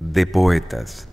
de poetas.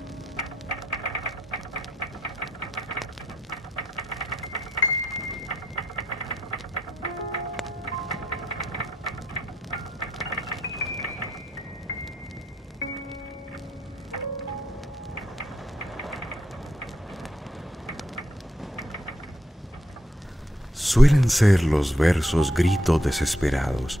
Suelen ser los versos gritos desesperados,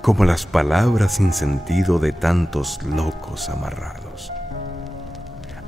como las palabras sin sentido de tantos locos amarrados.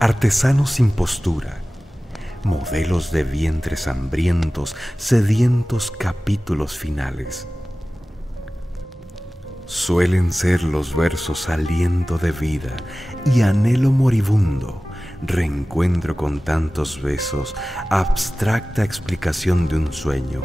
Artesanos sin postura, modelos de vientres hambrientos, sedientos capítulos finales. Suelen ser los versos aliento de vida y anhelo moribundo reencuentro con tantos besos, abstracta explicación de un sueño,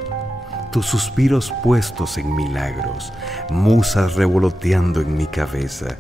tus suspiros puestos en milagros, musas revoloteando en mi cabeza.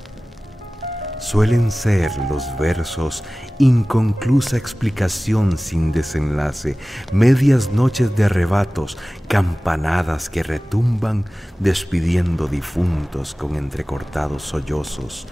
Suelen ser los versos inconclusa explicación sin desenlace, medias noches de arrebatos, campanadas que retumban despidiendo difuntos con entrecortados sollozos,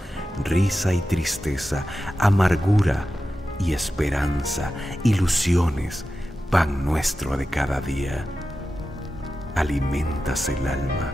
risa y tristeza, amargura, y esperanza, ilusiones, pan nuestro de cada día. Alimentas el alma,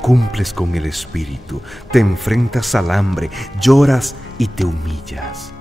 cumples con el espíritu, te enfrentas al hambre, lloras y te humillas.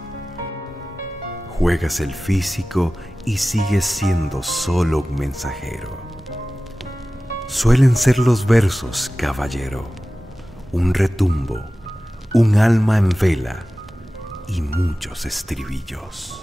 Juegas el físico y sigues siendo solo un mensajero. Suelen ser los versos, caballero, un retumbo, un alma en vela, y muchos estribillos.